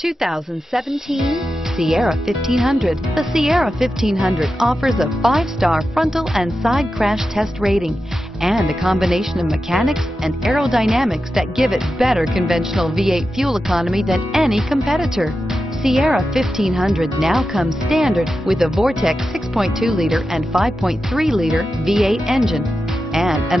2017 Sierra 1500. The Sierra 1500 offers a five-star frontal and side crash test rating and a combination of mechanics and aerodynamics that give it better conventional V8 fuel economy than any competitor. Sierra 1500 now comes standard with a Vortec 6.2-liter and 5.3-liter V8 engine and an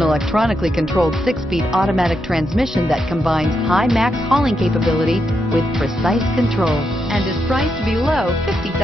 electronically controlled six-speed automatic transmission that combines high max hauling capability with precise control and is priced below $50,000.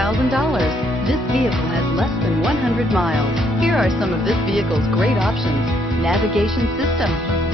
This vehicle has less than 100 miles. Here are some of this vehicle's great options. Navigation system,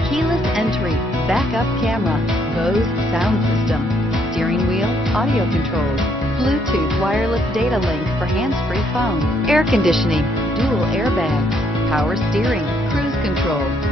keyless entry, backup camera, Bose sound system, steering wheel, audio controls, Bluetooth wireless data link for hands-free phone, air conditioning, dual airbags, power steering, cruise control.